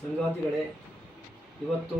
ಸಂಗಾತಿಗಳೇ, ಇವತ್ತು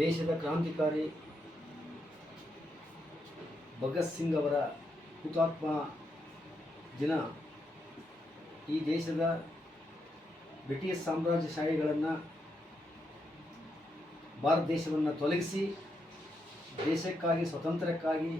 ದೇಶದ ಕ್ರಾಂತಿಕಾರಿ ಭಗತ್ ಸಿಂಗ್ ಅವರ ಹುತಾತ್ಮ ದಿನ. ಈ ದೇಶದ ಬ್ರಿಟಿಷ್ ಸಾಮ್ರಾಜ್ಯಶಾಹಿಗಳನ್ನು ಭಾರತ ದೇಶವನ್ನು ತೊಲಗಿಸಿ, ದೇಶಕ್ಕಾಗಿ ಸ್ವತಂತ್ರಕ್ಕಾಗಿ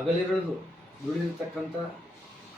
ಅಗಲಿರಲು ದುಡಿದಿರ್ತಕ್ಕಂಥ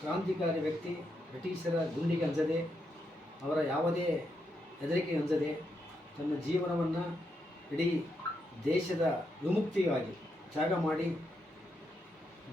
ಕ್ರಾಂತಿಕಾರಿ ವ್ಯಕ್ತಿ ಬ್ರಿಟಿಷರ ಗುಂಡಿಗೆ ಅಂಜದೆ, ಅವರ ಯಾವುದೇ ಹೆದರಿಕೆ ಅಂಜದೆ ತನ್ನ ಜೀವನವನ್ನು ಇಡೀ ದೇಶದ ವಿಮುಕ್ತಿಗಾಗಿ ತ್ಯಾಗ ಮಾಡಿ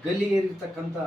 ಗಲ್ಲಿಗೇರಿರ್ತಕ್ಕಂಥ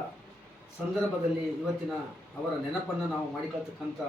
ಸಂದರ್ಭದಲ್ಲಿ ಇವತ್ತಿನ ಅವರ ನೆನಪನ್ನು ನಾವು ಮಾಡಿಕೊಳ್ತಕ್ಕಂಥ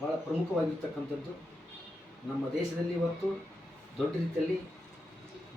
ಭಾಳ ಪ್ರಮುಖವಾಗಿರ್ತಕ್ಕಂಥದ್ದು. ನಮ್ಮ ದೇಶದಲ್ಲಿ ಇವತ್ತು ದೊಡ್ಡ ರೀತಿಯಲ್ಲಿ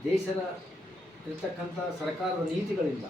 ದೇಶದ ಇರ್ತಕ್ಕಂಥ ಸರ್ಕಾರದ ನೀತಿಗಳಿಂದ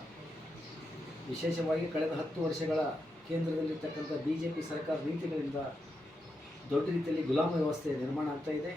ವಿಶೇಷವಾಗಿ ಕಳೆದ ಹತ್ತು ವರ್ಷಗಳ ಕೇಂದ್ರದಲ್ಲಿರ್ತಕ್ಕಂಥ ಬಿ ಜೆ ಪಿ ಸರ್ಕಾರ ನೀತಿಗಳಿಂದ ದೊಡ್ಡ ರೀತಿಯಲ್ಲಿ ಗುಲಾಮ ವ್ಯವಸ್ಥೆ ನಿರ್ಮಾಣ ಆಗ್ತಾ ಇದೆ.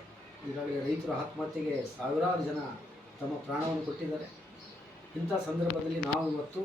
ಈಗಾಗಲೇ ರೈತರ ಆತ್ಮಹತ್ಯೆಗೆ ಸಾವಿರಾರು ಜನ ತಮ್ಮ ಪ್ರಾಣವನ್ನು ಕೊಟ್ಟಿದ್ದಾರೆ. ಇಂಥ ಸಂದರ್ಭದಲ್ಲಿ ನಾವು ಇವತ್ತು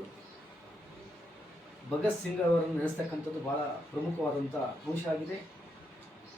ಭಗತ್ ಸಿಂಗ್ ಅವರನ್ನು ನೆನೆಸ್ತಕ್ಕಂಥದ್ದು ಭಾಳ ಪ್ರಮುಖವಾದಂಥ ಅಂಶ ಆಗಿದೆ.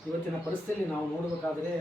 ಇವತ್ತಿನ ಪರಿಸ್ಥಿತಿಯಲ್ಲಿ ನಾವು ನೋಡಬೇಕಾದರೆ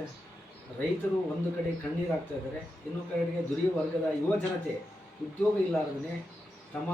ರೈತರು ಒಂದು ಕಡೆ ಕಣ್ಣೀರಾಗ್ತಾ ಇದ್ದಾರೆ. ಇನ್ನೊಂದು ಕಡೆಗೆ ದುರಿಯ ವರ್ಗದ ಯುವ ಜನತೆ ಉದ್ಯೋಗ ಇಲ್ಲಾರದೇ ತಮ್ಮ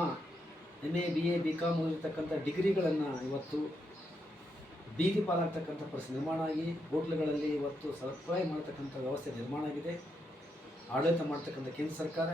M A B A B com ಓದಿರ್ತಕ್ಕಂಥ ಡಿಗ್ರಿಗಳನ್ನು ಇವತ್ತು ಬೀದಿ ಪಾಲಾಗ್ತಕ್ಕಂಥ ಪರಿಸ್ಥಿತಿ ನಿರ್ಮಾಣ ಆಗಿ ಹೋಟ್ಲುಗಳಲ್ಲಿ ಇವತ್ತು ಸಪ್ಲೈ ಮಾಡ್ತಕ್ಕಂಥ ವ್ಯವಸ್ಥೆ ನಿರ್ಮಾಣ ಆಗಿದೆ. ಆಡಳಿತ ಮಾಡ್ತಕ್ಕಂಥ ಕೇಂದ್ರ ಸರ್ಕಾರ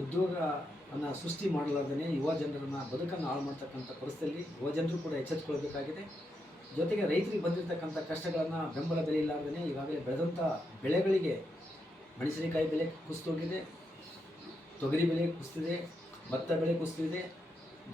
ಉದ್ಯೋಗವನ್ನು ಸೃಷ್ಟಿ ಮಾಡಲಾರ್ದೇ ಯುವ ಜನರನ್ನು ಬದುಕನ್ನು ಹಾಳು ಮಾಡ್ತಕ್ಕಂಥ ಪರಿಸ್ಥಿತಿಯಲ್ಲಿ ಯುವ ಜನರು ಕೂಡ ಎಚ್ಚೆತ್ತುಕೊಳ್ಬೇಕಾಗಿದೆ ಜೊತೆಗೆ ರೈತರಿಗೆ ಬಂದಿರತಕ್ಕಂಥ ಕಷ್ಟಗಳನ್ನು ಬೆಂಬಲ ಬೆಲೆ ಇಲ್ಲಾರ್ದೇ ಈಗಾಗಲೇ ಬೆಳೆದಂಥ ಬೆಳೆಗಳಿಗೆ ಮೆಣಸಿನಕಾಯಿ ಬೆಲೆ ಕುಸಿದೋಗಿದೆ. ತೊಗರಿ ಬೆಲೆ ಕುಸಿದಿದೆ ಭತ್ತ ಬೆಳೆ ಕುಸಿದಿದೆ.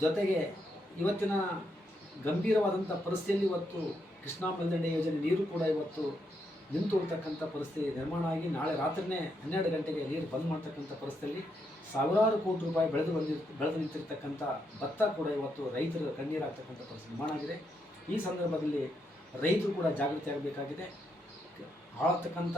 ಜೊತೆಗೆ ಇವತ್ತಿನ ಗಂಭೀರವಾದಂಥ ಪರಿಸ್ಥಿತಿಯಲ್ಲಿ ಇವತ್ತು ಕೃಷ್ಣಾ ಮೇಲ್ದಂಡೆ ಯೋಜನೆ ನೀರು ಕೂಡ ಇವತ್ತು ನಿಂತು ಹೋಗ್ತಕ್ಕಂಥ ಪರಿಸ್ಥಿತಿ ನಿರ್ಮಾಣ ಆಗಿ ನಾಳೆ ರಾತ್ರಿನೇ ಹನ್ನೆರಡು ಗಂಟೆಗೆ ನೀರು ಬಂದ್ ಮಾಡ್ತಕ್ಕಂಥ ಪರಿಸ್ಥಿತಿಯಲ್ಲಿ ಸಾವಿರಾರು ಕೋಟಿ ರೂಪಾಯಿ ಬೆಳೆದು ಬಂದಿ, ಬೆಳೆದು ನಿಂತಿರ್ತಕ್ಕಂಥ ಭತ್ತ ಕೂಡ ಇವತ್ತು ರೈತರ ಕಣ್ಣೀರಾಗ್ತಕ್ಕಂಥ ಪರಿಸ್ಥಿತಿ ನಿರ್ಮಾಣ ಆಗಿದೆ. ಈ ಸಂದರ್ಭದಲ್ಲಿ ರೈತರು ಕೂಡ ಜಾಗೃತಿ ಆಗಬೇಕಾಗಿದೆ. ಹಾಳಾಗ್ತಕ್ಕಂಥ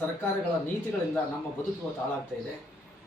ಸರ್ಕಾರಗಳ ನೀತಿಗಳಿಂದ ನಮ್ಮ ಬದುಕು ಇವತ್ತು ಹಾಳಾಗ್ತಾ ಇದೆ.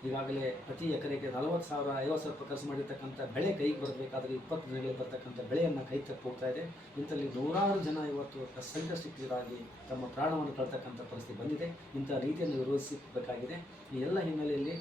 ಈಗಾಗಲೇ ಪ್ರತಿ ಎಕರೆಗೆ ನಲವತ್ತು ಸಾವಿರ, ಐವತ್ತು ಸಾವಿರ ರೂಪಾಯಿ ಖರ್ಚು ಮಾಡಿರ್ತಕ್ಕಂಥ ಬೆಳೆ ಕೈಗೆ ಬರಬೇಕಾದ್ರೆ ಇಪ್ಪತ್ತು ದಿನಗಳಿಗೆ ಬರ್ತಕ್ಕಂಥ ಬೆಳೆಯನ್ನು ಕೈ ತಪ್ಪು ಹೋಗ್ತಾ ಇದೆ. ಇಂಥಲ್ಲಿ ನೂರಾರು ಜನ ಇವತ್ತು ಸಂಕಷ್ಟಿಗಳಾಗಿ ತಮ್ಮ ಪ್ರಾಣವನ್ನು ಕಳ್ತಕ್ಕಂಥ ಪರಿಸ್ಥಿತಿ ಬಂದಿದೆ. ಇಂಥ ರೀತಿಯನ್ನು ವಿರೋಧಿಸಬೇಕಾಗಿದೆ. ಈ ಎಲ್ಲ ಹಿನ್ನೆಲೆಯಲ್ಲಿ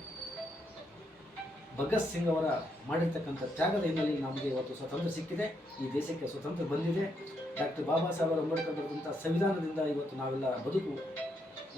ಭಗತ್ ಸಿಂಗ್ ಅವರ ಮಾಡಿರ್ತಕ್ಕಂಥ ತ್ಯಾಗದ ಹಿನ್ನೆಲೆಯಲ್ಲಿ ನಮಗೆ ಇವತ್ತು ಸ್ವತಂತ್ರ ಸಿಕ್ಕಿದೆ. ಈ ದೇಶಕ್ಕೆ ಸ್ವತಂತ್ರ ಬಂದಿದೆ. ಡಾಕ್ಟರ್ ಬಾಬಾ ಸಾಹೇಬ್ ಅಂಬೇಡ್ಕರ್ ಸಂವಿಧಾನದಿಂದ ಇವತ್ತು ನಾವೆಲ್ಲ ಬದುಕು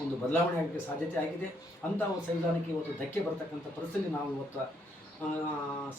ಒಂದು ಬದಲಾವಣೆ ಆಗಕ್ಕೆ ಸಾಧ್ಯತೆ ಆಗಿದೆ. ಅಂಥ ಒಂದು ಸಂವಿಧಾನಕ್ಕೆ ಇವತ್ತು ಧಕ್ಕೆ ಬರ್ತಕ್ಕಂಥ ಪರಿಸ್ಥಿತಿ ನಾವು ಇವತ್ತು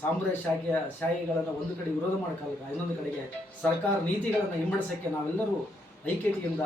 ಸಾಮ್ರಾಜ್ಯ ಶಾಹಿಯ ಶಾಹಿಗಳನ್ನು ಒಂದು ಕಡೆ ವಿರೋಧ ಮಾಡೋಕ್ಕಾಗಲ್ಲ ಇನ್ನೊಂದು ಕಡೆಗೆ ಸರ್ಕಾರ ನೀತಿಗಳನ್ನು ಹಿಮ್ಮಡಿಸೋಕ್ಕೆ ನಾವೆಲ್ಲರೂ ಐಕ್ಯತೆಯಿಂದ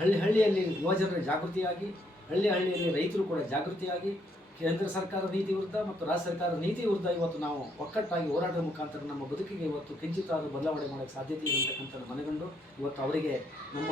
ಹಳ್ಳಿ ಹಳ್ಳಿಯಲ್ಲಿ ಯುವಜನರು ಜಾಗೃತಿಯಾಗಿ, ಹಳ್ಳಿ ಹಳ್ಳಿಯಲ್ಲಿ ರೈತರು ಕೂಡ ಜಾಗೃತಿಯಾಗಿ, ಕೇಂದ್ರ ಸರ್ಕಾರದ ನೀತಿ ವಿರುದ್ಧ ಮತ್ತು ರಾಜ್ಯ ಸರ್ಕಾರದ ನೀತಿ ವಿರುದ್ಧ ಇವತ್ತು ನಾವು ಒಕ್ಕಟ್ಟಾಗಿ ಹೋರಾಟದ ಮುಖಾಂತರ ನಮ್ಮ ಬದುಕಿಗೆ ಇವತ್ತು ಕಿಂಚಿತ್ತಾದರೂ ಬದಲಾವಣೆ ಮಾಡೋಕ್ಕೆ ಸಾಧ್ಯತೆ ಇದೆ ಮನೆಗಂಡು ಇವತ್ತು ಅವರಿಗೆ ನಮ್ಮ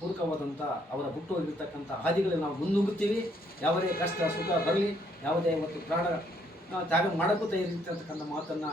ಪೂರಕವಾದಂಥ ಅವರ ಹುಟ್ಟು ಹೋಗಿರ್ತಕ್ಕಂಥ ಹಾದಿಗಳಲ್ಲಿ ನಾವು ಮುನ್ನುಗ್ಗುತ್ತೀವಿ. ಯಾವುದೇ ಕಷ್ಟ, ಸುಖ ಬರಲಿ, ಯಾವುದೇ ಇವತ್ತು ಪ್ರಾಣ ತ್ಯಾಗ ಮಾಡೋಕ್ಕೂ ತಯಾರಿರ್ತಕ್ಕಂಥ ಮಾತನ್ನು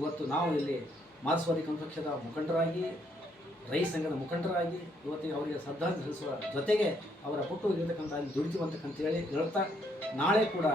ಇವತ್ತು ನಾವು ಇಲ್ಲಿ ಮಾರ್ಕ್ಸ್ವಾದಿ ಕಂಪಕ್ಷದ ಮುಖಂಡರಾಗಿ ರೈತ ಸಂಘದ ಮುಖಂಡರಾಗಿ ಇವತ್ತಿಗೆ ಅವರಿಗೆ ಶ್ರದ್ಧಾಂಜಲಿ ಸಲ್ಲಿಸುವ ಜೊತೆಗೆ ಅವರ ಪುಟ್ಟು ಹೋಗಿರ್ತಕ್ಕಂಥ ಅಲ್ಲಿ ದುಡಿತೀವಿ ಅಂತಕ್ಕಂತ ಹೇಳಿ ಹೇಳ್ತಾ ನಾಳೆ ಕೂಡ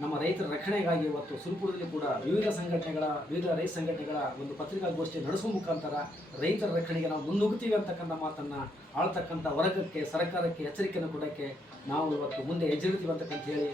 ನಮ್ಮ ರೈತರ ರಕ್ಷಣೆಗಾಗಿ ಇವತ್ತು ಸುರಪುರದಲ್ಲಿ ಕೂಡ ವಿವಿಧ ಸಂಘಟನೆಗಳ, ವಿವಿಧ ರೈತ ಸಂಘಟನೆಗಳ ಒಂದು ಪತ್ರಿಕಾಗೋಷ್ಠಿ ನಡೆಸುವ ಮುಖಾಂತರ ರೈತರ ರಕ್ಷಣೆಗೆ ನಾವು ಮುನ್ನುಗ್ಗುತ್ತೀವಿ ಅಂತಕ್ಕಂಥ ಮಾತನ್ನು ಆಳ್ತಕ್ಕಂಥ ವರ್ಗಕ್ಕೆ, ಸರ್ಕಾರಕ್ಕೆ, ಎಚ್ಚರಿಕೆಯನ್ನು ಕೊಡೋಕ್ಕೆ ನಾವು ಇವತ್ತು ಮುಂದೆ ಹೆಜ್ಜೆಡ್ತೀವಿ ಅಂತಕ್ಕಂತ ಹೇಳಿ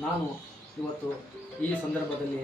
ನಾನು ಇವತ್ತು ಈ ಸಂದರ್ಭದಲ್ಲಿ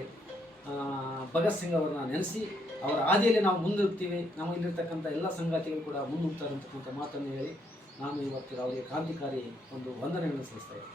ಭಗತ್ ಸಿಂಗ್ ಅವರನ್ನ ನೆನೆಸಿ ಅವರ ಹಾದಿಯಲ್ಲಿ ನಾವು ಮುಂದಿರ್ತೀವಿ. ನಾವು ಇಲ್ಲಿರ್ತಕ್ಕಂಥ ಎಲ್ಲ ಸಂಗಾತಿಗಳು ಕೂಡ ಮುನ್ನುಗ್ತಾರೆ ಅಂತಕ್ಕಂಥ ಮಾತನ್ನು ಹೇಳಿ ನಾನು ಇವತ್ತು ಅವರಿಗೆ ಕ್ರಾಂತಿಕಾರಿ ಒಂದು ವಂದನೆಯನ್ನು ಸಲ್ಲಿಸ್ತಾ ಇದ್ದೀನಿ.